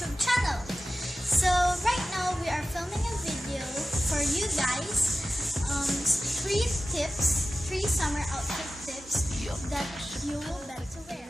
YouTube channel. So right now we are filming a video for you guys. Um, three tips, three summer outfit tips that you will better wear.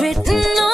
written